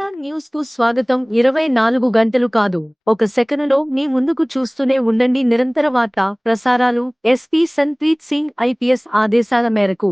కు స్వాగతం. ఇరవై నాలుగు గంటలు కాదు. ఒక సెకనులో మీ ముందుకు చూస్తూనే ఉండండి. నిరంతర వార్త ప్రసారాలు. ఎస్పీ సన్ప్రీత్ సింగ్ ఐపీఎస్ ఆదేశాల మేరకు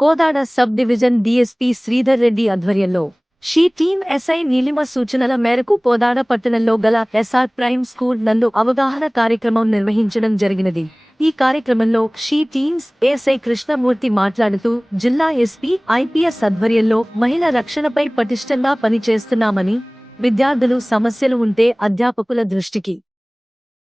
Kodad sub division DSP Sridhar Reddy ఆధ్వర్యంలో షీ టీమ్ ఎస్ఐ నీలిమ సూచనల మేరకు కోదాడ పట్టణంలో గల ఎస్ఆర్ ప్రైమ్ స్కూల్ నందు అవగాహన కార్యక్రమం నిర్వహించడం జరిగినది. ఈ కార్యక్రమంలో షీ టీమ్స్ ఎస్ఐ కృష్ణమూర్తి మాట్లాడుతూ జిల్లా ఎస్పీ ఐపీఎస్ ఆధ్వర్యంలో మహిళ రక్షణపై పటిష్టంగా పనిచేస్తున్నామని విద్యార్థులు సమస్యలు ఉంటే అధ్యాపకుల దృష్టికి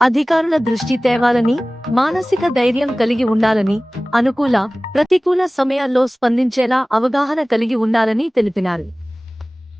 అధికారుల దృష్టి తేవాలని మానసిక ధైర్యం కలిగి ఉండాలని అనుకూల ప్రతికూల సమయాల్లో స్పందించేలా అవగాహన కలిగి ఉండాలని తెలిపినారు.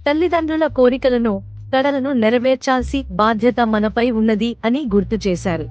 తల్లిదండ్రుల కోరికలను కడలను నెరవేర్చాల్సి బాధ్యత మనపై ఉన్నది అని గుర్తు చేశారు.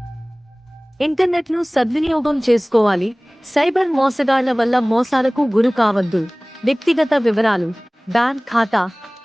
ఇంటర్నెట్ను సద్వినియోగం చేసుకోవాలి. సైబర్ మోసగాళ్ళ వల్ల మోసాలకు గురి కావద్దు. వ్యక్తిగత వివరాలు బ్యాంక్ ఖాతా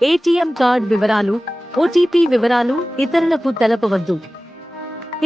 ఏటీఎం కార్డ్ వివరాలు ఓటీపీ వివరాలు ఇతరులకు తెలపవద్దు.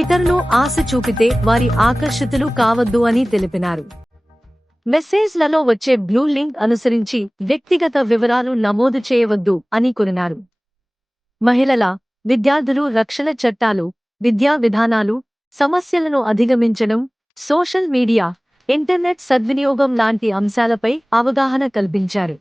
ఇతరులు ఆశ చూపితే వారి ఆకర్షితులు కావద్దు అని తెలిపినారు. మెసేజ్లలో వచ్చే బ్లూ లింక్ అనుసరించి వ్యక్తిగత వివరాలు నమోదు చేయవద్దు అని కొనినారు. మహిళల విద్యార్థులు రక్షణ చట్టాలు విద్యా విధానాలు సమస్యలను అధిగమించడం సోషల్ మీడియా ఇంటర్నెట్ సద్వినియోగం లాంటి అంశాలపై అవగాహన కల్పించారు.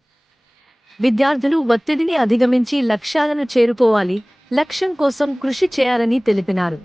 విద్యార్థులు ఒత్తిడిని అధిగమించి లక్ష్యాలను చేరుకోవాలి లక్ష్యం కోసం కృషి చేయాలని తెలిపినారు.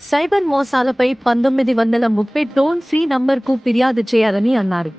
సైబర్ మోసాలపై పంతొమ్మిది వందల ముప్పై టోన్ ఫ్రీ నంబర్కు ఫిర్యాదు చేయాలని అన్నారు.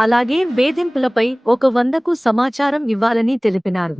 అలాగే వేధింపులపై ఒక వందకు సమాచారం ఇవ్వాలని తెలిపినారు.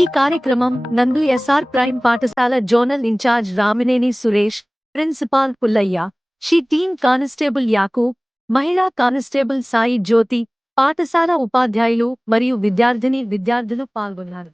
ఈ కార్యక్రమం నందు ఎస్ఆర్ ప్రైమ్ పాఠశాల zonal incharge Ramineni Suresh principal Pullaiah she team constable Yakub మహిళా కానిస్టేబుల్ సాయి జ్యోతి పాఠశాల ఉపాధ్యాయులు మరియు విద్యార్థిని విద్యార్థులు పాల్గొన్నారు.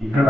ఇక్కడ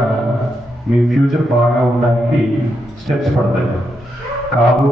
మీ ఫ్యూచర్ బాగా ఉండడానికి స్టెప్స్ పడతాయి. కాదు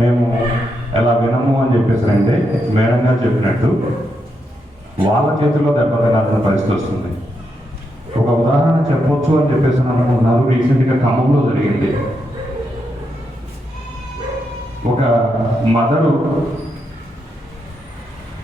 మేము ఎలా వినము అని చెప్పేసి అంటే మేడం గారు చెప్పినట్టు వాళ్ళ చేతిలో దెబ్బతినాల్సిన పరిస్థితి వస్తుంది. ఒక ఉదాహరణ చెప్పొచ్చు అని చెప్పేసి అనుకుంటున్నారు. రీసెంట్గా ఖమ్మంలో జరిగింది. ఒక మదరు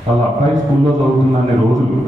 వాళ్ళ అబ్బాయి స్కూల్లో చదువుతున్న రోజులు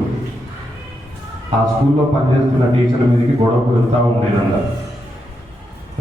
ఆ స్కూల్లో పనిచేస్తున్న టీచర్ మీదకి గొడవ వెళ్తూ ఉండేదంట.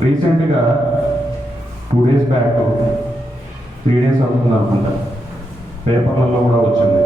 రీసెంట్గా two days back three days అవుతుంది అనుకుంటా. పేపర్లలో కూడా వచ్చింది.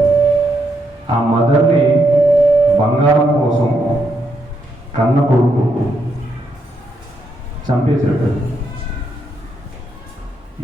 ఆ మదర్ని బంగారం కోసం కన్న కొడుకు చంపేశాడు.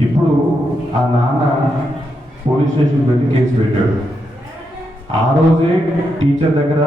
ఇప్పుడు ఆ నాన్న పోలీస్ స్టేషన్ పెట్టి కేసు పెట్టాడు. ఆ రోజే టీచర్ దగ్గర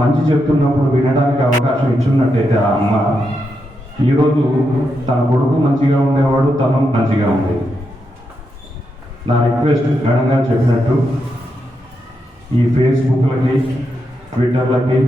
మంచి చెప్తున్నప్పుడు వినడానికి అవకాశం ఇచ్చున్నట్టయితే ఆ అమ్మ ఈరోజు తన కొడుకు మంచిగా ఉండేవాడు తను మంచిగా ఉండేది. నా రిక్వెస్ట్ ఘనంగా చెప్పినట్టు ఈ ఫేస్బుక్లకి ట్విట్టర్లకి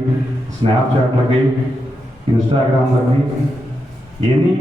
స్నాప్చాట్లకి ఇన్స్టాగ్రామ్లకి ఎనీ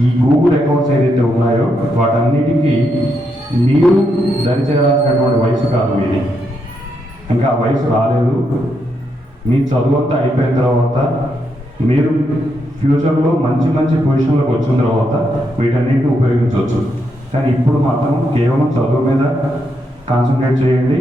ఈ గూగుల్ అకౌంట్స్ ఏదైతే ఉన్నాయో వాటన్నిటికీ మీరు దరిచేరాల్సినటువంటి వయసు కాదు మీది. ఇంకా ఆ వయసు రాలేదు. మీ చదువు అంతా అయిపోయిన తర్వాత మీరు ఫ్యూచర్లో మంచి మంచి పొజిషన్లోకి వచ్చిన తర్వాత వీటన్నిటిని ఉపయోగించవచ్చు. కానీ ఇప్పుడు మాత్రం కేవలం చదువు మీద కాన్సన్ట్రేట్ చేయండి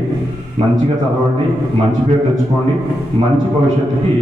మంచిగా చదవండి మంచి పేరు తెచ్చుకోండి మంచి భవిష్యత్తుకి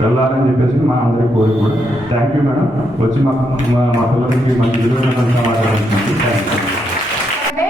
వెళ్ళాలని చెప్పేసి మా అందరి కోరిక కూడా. థ్యాంక్ యూ మేడం వచ్చి మా మా పిల్లలకి మంచి థ్యాంక్ యూ అంటే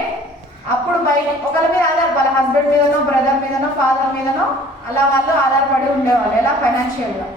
అప్పుడు బయట ఒకరి మీద ఆధార వాళ్ళ హస్బెండ్ మీదనో బ్రదర్ మీదనో ఫాదర్ మీదనో అలా వాళ్ళు ఆధారపడి ఉండేవాళ్ళు. ఎలా? ఫైనాన్షియల్గా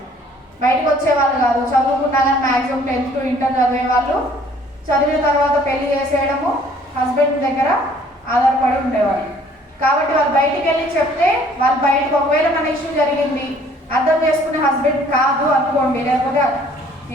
బయటకు వచ్చేవాళ్ళు కాదు. చదువుకున్నా కానీ మ్యాక్సిమం టెన్త్ ఇంటర్ చదివే వాళ్ళు చదివిన తర్వాత పెళ్ళి చేసేయడము హస్బెండ్ దగ్గర ఆధారపడి ఉండేవాళ్ళు. కాబట్టి వాళ్ళు బయటికి వెళ్ళి చెప్తే వాళ్ళు బయటకు ఒకవేళ మన ఇష్యూ జరిగింది అర్థం చేసుకునే హస్బెండ్ కాదు అనుకోండి లేకపోతే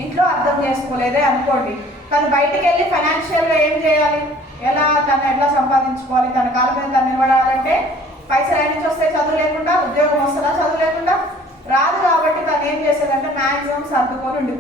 ఇంట్లో అర్థం చేసుకోలేదే అనుకోండి. తను బయటికి వెళ్ళి ఫైనాన్షియల్గా ఏం చేయాలి? ఎలా తను ఎట్లా సంపాదించుకోవాలి? తన కాళ్ళ మీద తను నిలబడాలంటే పైసలు ఎన్ని నుంచి వస్తే చదువు లేకుండా ఉద్యోగం వస్తుందా? చదువు లేకుండా? రాదు కాబట్టి తను ఏం చేసేదంటే మ్యాక్సిమం సర్దుకొని ఉండిపోయింది.